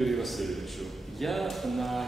Юрію Васильовичу, я на е,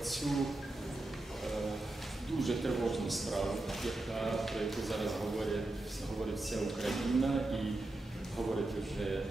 оцю е, дуже тривожну справу, яка, про яку зараз говорять, говорить вся Україна і говорить вже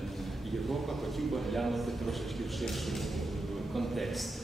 Європа, хотів би глянути трошечки в ширшому е, контексті.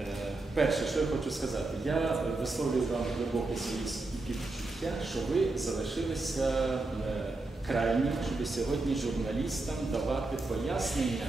Е, Перше, що я хочу сказати, я висловлюю вам глибоке свої співчуття, що ви залишилися е, крайнім, щоб сьогодні журналістам давати пояснення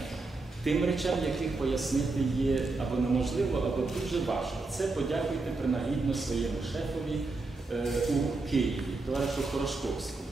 тим речам, яких пояснити є або неможливо, або дуже важко. Це подякуйте принагідно своєму шефові е, у Києві, товаришу Хорошковському.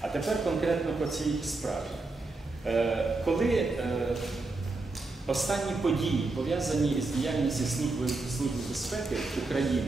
А тепер конкретно по цій справі. Е, коли е, Останні події, пов'язані з діяльністю Служби, Служби безпеки України,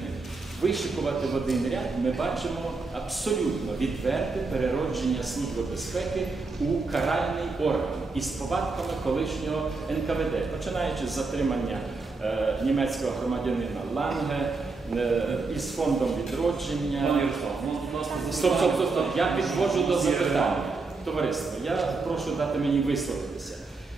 вишикувати в один ряд, ми бачимо абсолютно відверте переродження Служби безпеки у каральний орган із повадками колишнього НКВД, починаючи з затримання е, німецького громадянина Ланге, е, із фондом відродження. Ну, Стоп, стоп, стоп, стоп. Я підводжу до запитання. Товариство, я прошу дати мені висловитися.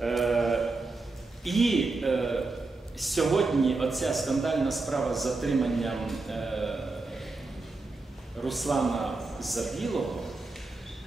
Е, і е, сьогодні оця скандальна справа з затриманням е, Руслана Забілого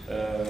е,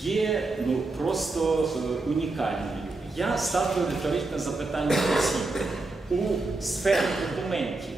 є ну, просто е, унікальною. Я ставлю риторичне запитання осіб. У сфері документів,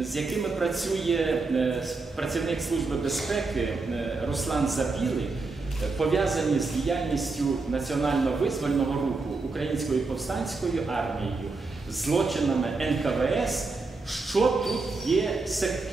з якими працює е, працівник Служби безпеки е, Руслан Забілий, е, пов'язані з діяльністю національно-визвольного руху Українською повстанською армією, злочинами НКВС. Що тут є,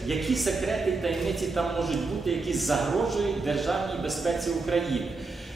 які секрети і таємниці там можуть бути, які загрожують державній безпеці України?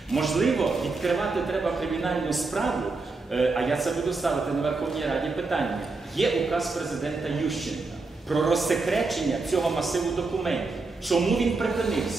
Можливо, відкривати треба кримінальну справу, е, а я це буду ставити на Верховній Раді питання. Є указ президента Ющенка про розсекречення цього масиву документів. Чому він припинився?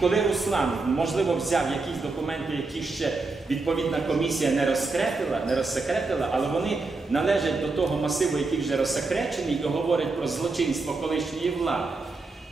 Коли Руслан, можливо, взяв якісь документи, які ще відповідна комісія не розкретила, не розсекретила, але вони належать до того масиву, який вже розсекречений, і говорить про злочинство колишньої влади.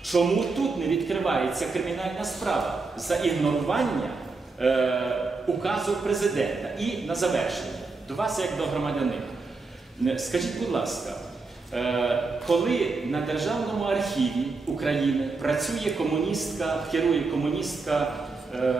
Чому тут не відкривається кримінальна справа за ігнорування е, указу президента? І на завершення, до вас як до громадянина. Скажіть, будь ласка, коли на Державному архіві України працює комуністка, керує комуністка е, е,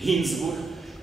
Гінзбург,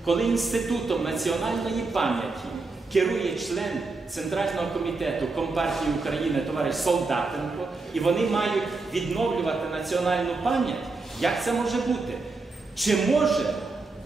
коли Інститутом національної пам'яті керує член Центрального комітету Компартії України товариш Солдатенко, і вони мають відновлювати національну пам'ять, як це може бути? Чи може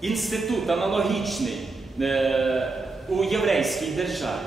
інститут аналогічний е, у єврейській державі,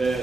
е,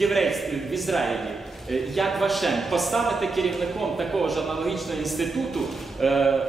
єврействі, в Ізраїлі, е, як Вашем, поставити керівником такого ж аналогічного інституту е,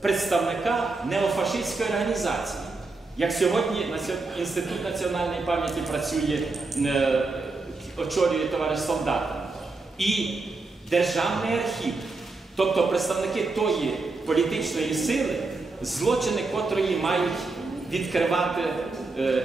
представника неофашистської організації? Як сьогодні Інститут національної пам'яті працює, е, очолює товариш Солдатенко. І Державний архів, тобто представники тої політичної сили, злочини котрої мають відкривати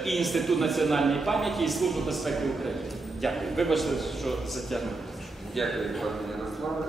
і Інститут національної пам'яті, і Служба безпеки України. Дякую. Вибачте, що затягнув. Дякую, пане Ярославе.